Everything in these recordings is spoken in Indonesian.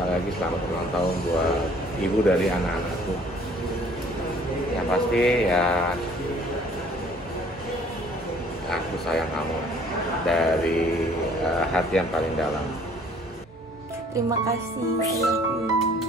sekali lagi selamat ulang tahun buat ibu dari anak-anakku yang pasti ya aku sayang kamu dari uh, hati yang paling dalam Terima kasih.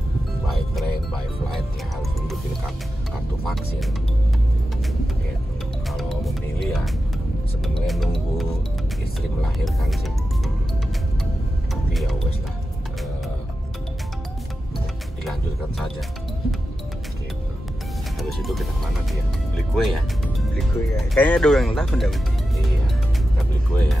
Kayaknya ada orang yang tahu enggak? iya kita beli kue ya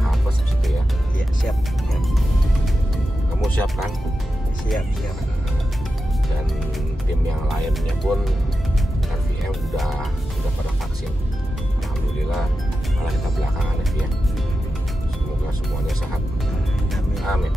hapus di situ ya Iya, siap. Siap, kamu siap kan siap. siap. dan tim yang lainnya pun RVM udah sudah pada vaksin Alhamdulillah malah kita belakangan ya ya semoga semuanya sehat Amin. Amin.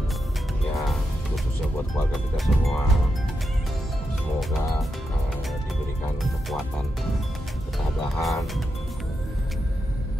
Ya khususnya buat keluarga kita semua, semoga eh, diberikan kekuatan, ketabahan.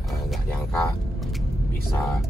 Eh, Nggak nyangka bisa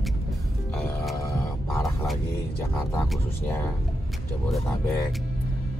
eh, parah lagi Jakarta khususnya Jabodetabek.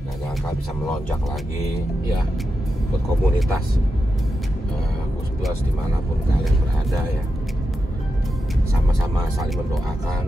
Nggak nyangka bisa melonjak lagi. Ya buat komunitas Plus di mana pun kalian berada ya sama-sama saling mendoakan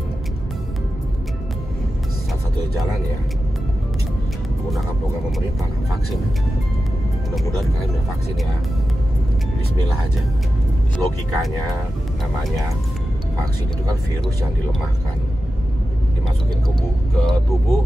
salah satu jalan ya menggunakan program pemerintah vaksin mudah-mudahan kalian udah vaksin ya Bismillah aja logikanya namanya vaksin itu kan virus yang dilemahkan dimasukin ke, ke tubuh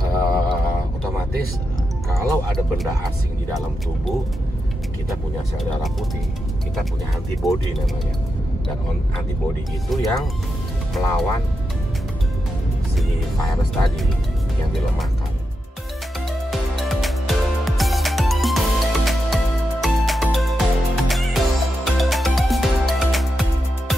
eh, otomatis kalau ada benda asing di dalam tubuh kita punya sel darah putih kita punya antibody namanya dan antibody itu yang melawan si virus tadi yang dilemahkan.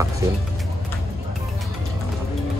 Vaksin,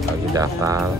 lagi daftar.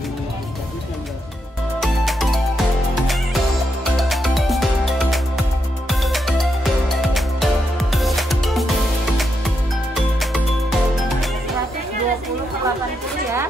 Ya.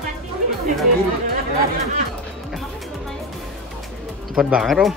Cepat banget, Om.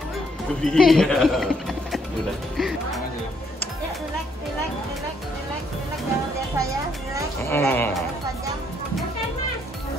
Udah.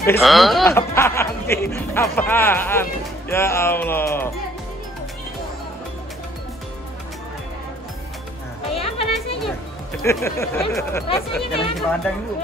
Apaan nih? Apaan? Ya Allah. Kayak apa rasanya? rasanya kayak apa? Pandang dulu.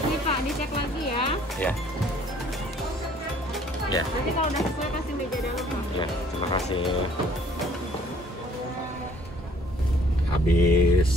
Nih Pak, dicek lagi ya. Ya. Ya, Nanti kalau udah sesuai kasih meja dalam Pak. ya. Terima kasih. Habis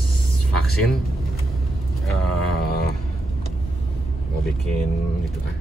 vaksin eh, mau bikin itu kan.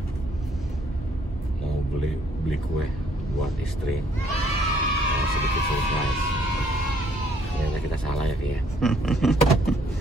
Mau beli beli kue buat istri. Eh, sedikit surprise. Ternyata kita salah ya Ki, ya.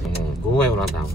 Hmm, kue ulang tahun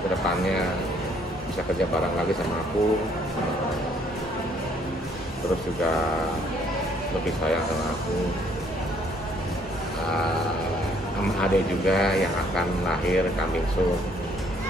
Ke depannya bisa kerja bareng lagi sama aku. Terus juga lebih sayang sama aku. Eh, sama juga yang akan lahir coming soon.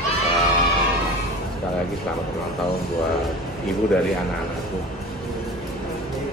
Eh, sekali lagi selamat ulang tahun buat ibu dari anak-anakku.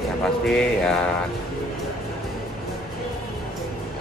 Ya pasti ya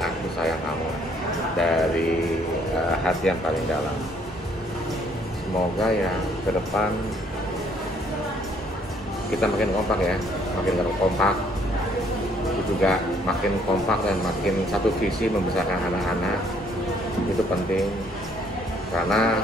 aku sayang kamu dari eh, hati yang paling dalam. Semoga ya ke depan kita makin kompak ya, makin kompak. Itu juga makin kompak dan makin satu visi membesarkan anak-anak itu penting. Karena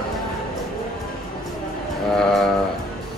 eh,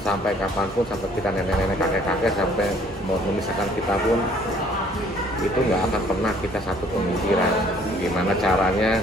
sampai kapan pun sampai kita nenek-nenek kakek-kakek sampai mau memisahkan kita pun itu nggak akan pernah kita satu pemikiran. Gimana caranya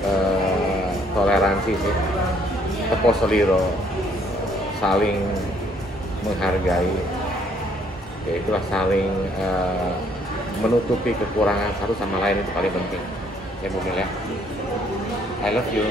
eh, toleransi sih tepo seliro saling menghargai. Ya itulah saling eh, menutupi kekurangan satu sama lain itu paling penting. Ya Bu Mil ya. I love you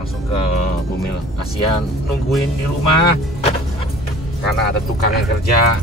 langsung ke Bumil kasihan nungguin di rumah. Karena ada tukang yang kerja.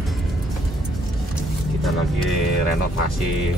Kita lagi renovasi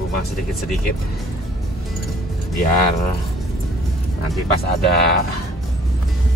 rumah sedikit-sedikit. Biar nanti pas ada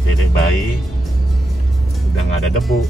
dedek bayi udah nggak ada debu.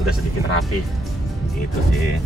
Udah sedikit rapi. Gitu sih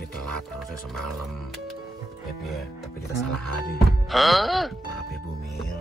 ini telat harusnya semalam. Ya ya tapi kita salah hari. Maaf ya Bu Mil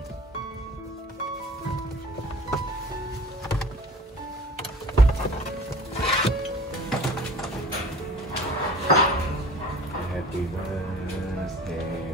Happy birthday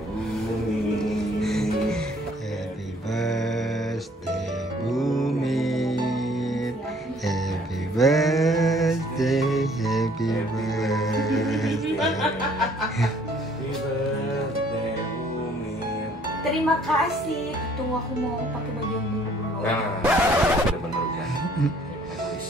Terima kasih. Tunggu aku mau pakai baju yang dulu dulu. Nah, udah bener udah Egois.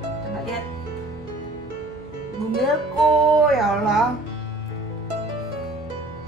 Coba lihat. Bumilku, ya Allah.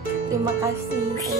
Terima kasih. I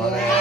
love you.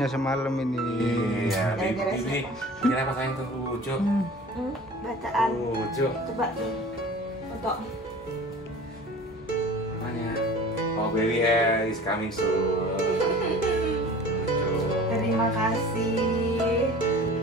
Yeay. Harusnya semalam ini Iya, ini, ini kenapa sayang tuh lucu? Hmm, bacaan. Lucu. Coba tuh. Foto. Namanya. Oh, baby hair is coming soon. Lucu. Terima kasih.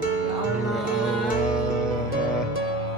Ya Allah.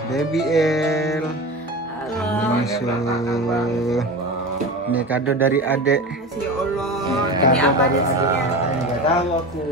Baby L semua. Ini kado dari adek ya Allah. Ini apa adek tahu aku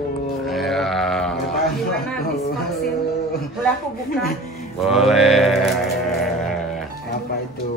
Ya, Gimana habis vaksin? Boleh aku buka? boleh. Apa itu?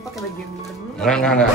Pakai baju yang dulu. Enggak, enggak, enggak.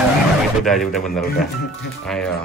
Itu udah, udah bener udah. Ayo.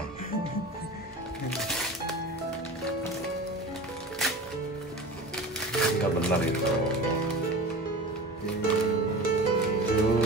Udah bener itu.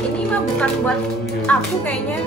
Ini mah bukan buat aku kayaknya.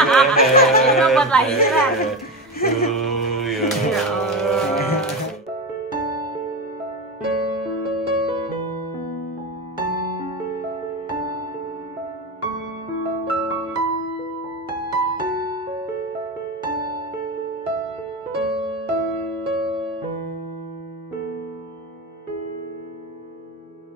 Ini buat lahiran. Tuh.